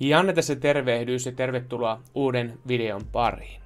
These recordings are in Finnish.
Janne tässä tervehdys ja tervetuloa uuden videon pariin.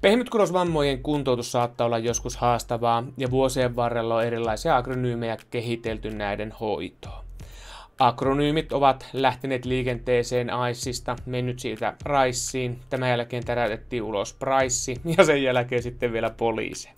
Pehmytkudosvammojen kuntoutus saattaa olla joskus haastavaa ja vuosien varrella on erilaisia akronyymejä kehitelty näiden hoitoon. Akronyymit ovat lähteneet liikenteeseen AISista, mennyt siitä RAISiin, tämän jälkeen täräytettiin ulos PRICE ja sen jälkeen sitten vielä poliisi.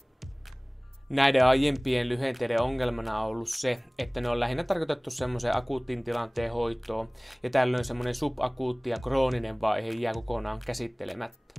Näiden aiempien lyhenteiden ongelmana on ollut se, että ne on lähinnä tarkoitettu semmoisen akuutin tilanteen hoitoon, ja tällöin semmoinen subakuutti ja krooninen vaihe jää kokonaan käsittelemättä.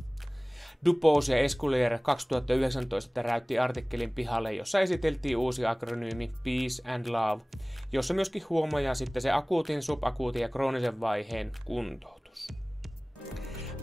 Dupos ja Esculier 2019 täräytti artikkelin pihalle, jossa esiteltiin uusi akronyymi Peace and Love, jossa myöskin huomioidaan sitten se akuutin, subakuutin ja kroonisen vaiheen kuntoutus.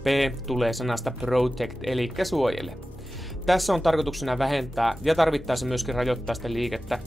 P tulee sanasta protect eli suojele. Tässä on tarkoituksena vähentää ja tarvittaessa myöskin rajoittaa sitä liikettä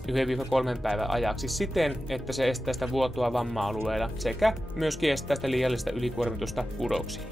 1-3 päivän ajaksi siten, että se estää sitä vuotoa vamma-alueella sekä myöskin estää sitä liiallista ylikuormitusta kudoksille.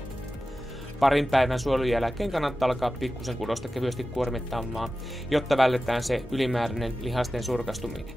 Parin päivän suojelun jälkeen kannattaa alkaa pikkusen kudosta kevyesti kuormittamaan, jotta vältetään se ylimääräinen lihasten surkastuminen.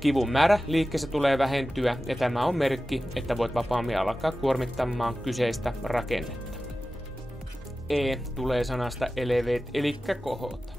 Kivun määrä liikkeessä tulee vähentyä ja tämä on merkki, että voit vapaammin alkaa kuormittamaan kyseistä rakennetta. E tulee sanasta elevate, eli kohota.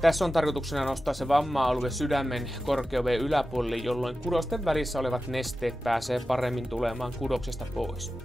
Tässä on tarkoituksena nostaa se vamma-alue sydämen korkeuden yläpuolelle, jolloin kudosten välissä olevat nesteet pääsee paremmin tulemaan kudoksesta pois.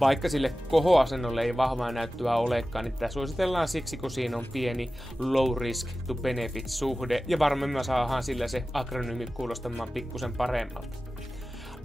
Vaikka sille kohoasennolle ei vahvaa näyttöä olekaan, niin tätä suositellaan siksi, kun siinä on pieni low risk to benefit suhde, ja varmemmin saadaan sillä se akronyymi kuulostamaan pikkusen paremmalta.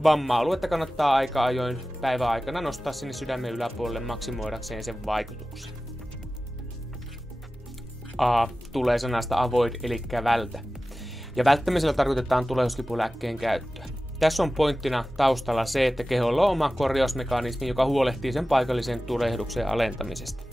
Vamma-aluetta kannattaa aika ajoin päivän aikana nostaa sinne sydämen yläpuolelle maksimoidakseen sen vaikutuksen. A tulee sanasta avoid eli vältä. Ja välttämisellä tarkoitetaan tulehduskipulääkkeen käyttöä. Tässä on pointtina taustalla se, että keholla on oma korjausmekanismi, joka huolehtii sen paikallisen tulehduksen alentamisesta.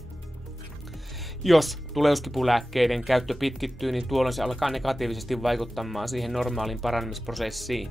Jos tulehduskipulääkkeiden käyttö pitkittyy, niin tuolloin se alkaa negatiivisesti vaikuttamaan siihen normaaliin parannemisprosessiin.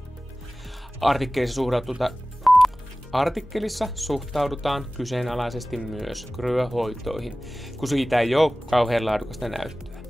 Artikkelissa suhtaudutaan, artikkelissa suhtaudutaan kyseenalaisesti myös kryöhoitoihin, kun siitä ei ole kauhean laadukasta näyttöä.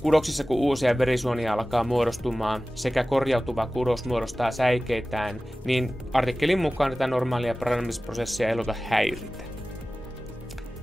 Kudoksissa kun uusia verisuonia alkaa muodostumaan sekä korjautuva kudos muodostaa säikeitään, niin artikkelin mukaan tätä normaalia parannemisprosessia ei luota häiritä.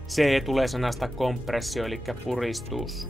C tulee sanasta kompressio eli puristus.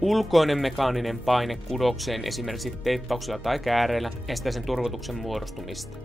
Ulkoinen mekaaninen paine kudokseen esimerkiksi teippauksella tai kääreillä estää sen turvotuksen muodostumista.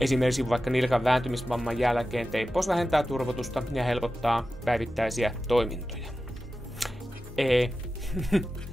Esimerkiksi vaikka nilkan vääntymisvamman jälkeen teippaus vähentää turvotusta ja helpottaa päivittäisiä toimintoja. E.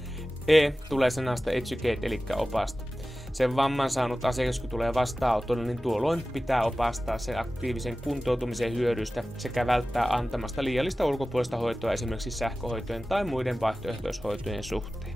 e tulee sanasta educate eli opasta. Sen vamman saanut asiakas, kun tulee vastaanotolle, niin tuolloin pitää opastaa sen aktiivisen kuntoutumisen hyödystä sekä välttää antamasta liiallista ulkopuolista hoitoa esimerkiksi sähköhoitojen tai muiden vaihtoehtoishoitojen suhteen.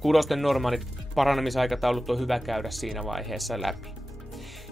Kudosten normaalit paranemisaikataulut on hyvä käydä siinä vaiheessa läpi.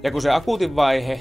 Ja kun se akuutin vaihe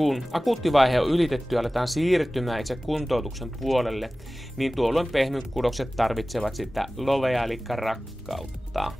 kun akuuttivaihe on ylitetty ja aletaan siirtymään itse kuntoutuksen puolelle, niin tuolloin pehmykudokset tarvitsevat sitä lovea eli rakkautta.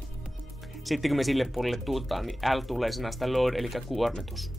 Sitten kun me sille puolelle tuutaan, niin L tulee sanasta load eli kuormitus.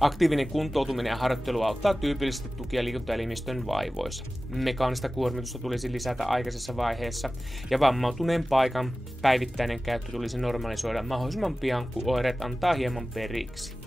Aktiivinen kuntoutuminen ja harjoittelu auttaa tyypillisesti tukia liikuntaelimistön vaivoissa. Mekaanista kuormitusta tulisi lisätä aikaisessa vaiheessa ja vammautuneen paikan päivittäinen käyttö tulisi normalisoida mahdollisimman pian, kun oireet antaa hieman periksi.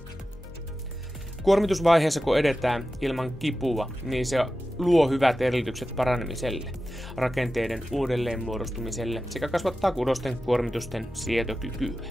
Kuormitusvaiheessa kun edetään ilman kipua, niin se luo hyvät edellytykset paranemiselle, rakenteiden uudelleenmuodostumiselle sekä kasvattaa kudosten kuormitusten sietokykyä.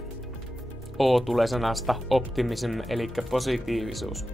O tulee sanasta optimism eli positiivisuus.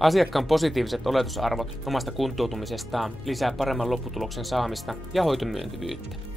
Asiakkaan positiiviset oletusarvot omasta kuntoutumisestaan lisää paremman lopputuloksen saamista ja hoitomyöntyvyyttä.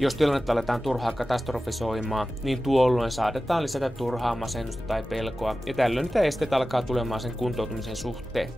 Jos tilannetta aletaan turhaa katastrofisoimaan, niin tuolloin saadetaan lisätä turhaa masennusta tai pelkoa, ja tällöin niitä esteitä alkaa tulemaan sen kuntoutumisen suhteen.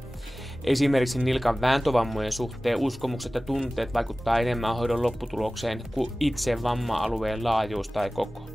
Esimerkiksi nilkan vääntovammojen suhteen uskomukset ja tunteet vaikuttaa enemmän hoidon lopputulokseen kuin itse vamma-alueen laajuus tai koko.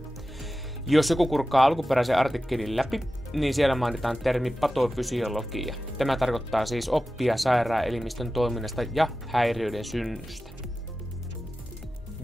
Jos joku kurkkaa alkuperäisen artikkelin läpi, niin siellä mainitaan termi patofysiologia. Tämä tarkoittaa siis oppia sairaelimistön toiminnasta ja häiriöiden synnystä.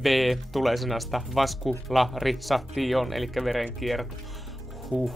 B tulee sanasta vaskularisation, eli verenkierto. Huh.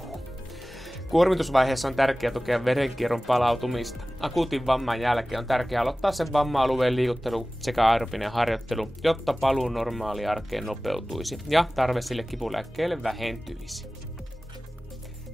Kuormitusvaiheessa on tärkeää tukea verenkierron palautumista. Akuutin vamman jälkeen on tärkeää aloittaa sen vamma-alueen liikuttelu sekä aerobinen harjoittelu, jotta paluu normaali arkeen nopeutuisi ja tarve sille kipulääkkeelle vähentyisi.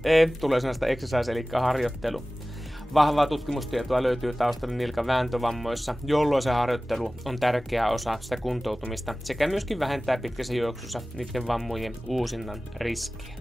E tulee sanasta exercise eli harjoittelu. Vahvaa tutkimustietoa löytyy taustalla nilkan vääntövammoissa, jolloin se harjoittelu on tärkeä osa sitä kuntoutumista sekä myöskin vähentää pitkässä juoksussa niiden vammojen uusinnan riskiä.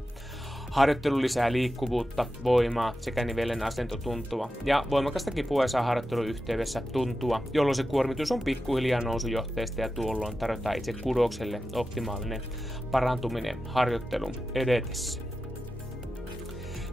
Harjoittelu lisää liikkuvuutta, voimaa sekä nivelen asentotuntua. Ja voimakasta kipua saa harjoittelun yhteydessä tuntua, jolloin se kuormitus on pikkuhiljaa nousujohteista ja tuolloin tarjotaan itse kudokselle optimaalinen parantuminen harjoittelun edetessä.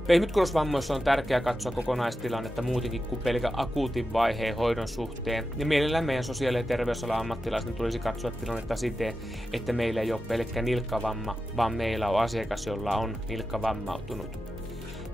Pehmytkurosvammoissa on tärkeää katsoa kokonaistilannetta muutenkin kuin pelkä akuutin vaiheen hoidon suhteen. Ja mielellään meidän sosiaali- ja terveysalan ammattilaisten tulisi katsoa tilannetta siten, että meillä ei ole pelkkä nilkkavamma, vaan meillä on asiakas, jolla on nilkka vammautunut.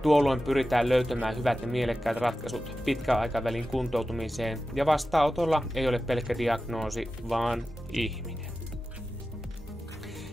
Tuolloin pyritään löytämään hyvät ja mielekkäät ratkaisut pitkän aikavälin kuntoutumiseen, ja vastaanotolla ei ole pelkkä diagnoosi, vaan ihminen.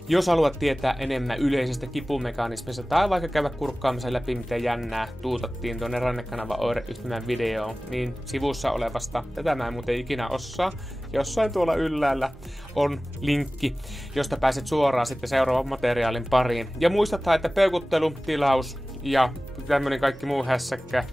Jos haluat tietää enemmän yleisestä kipumekanismista tai vaikka käydä kurkkaamassa läpi, miten jännää tuutattiin tuonne Rannekanava oireyhtymän videoon, niin sivussa olevasta, tätä mä en muuten ikinä osaa, jossain tuolla yllällä on linkki, josta pääset suoraan sitten seuraavan materiaalin pariin. Ja muistathan, että peukuttelu, tilaus ja tämmöinen kaikki muu hässäkkä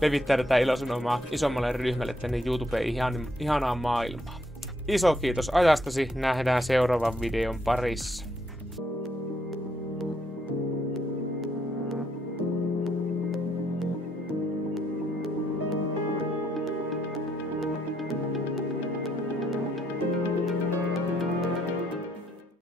levittää tätä ilosanomaa isommalle ryhmälle tänne YouTubeen ihan, ihanaa maailmaa. Iso kiitos ajastasi, nähdään seuraavan videon parissa.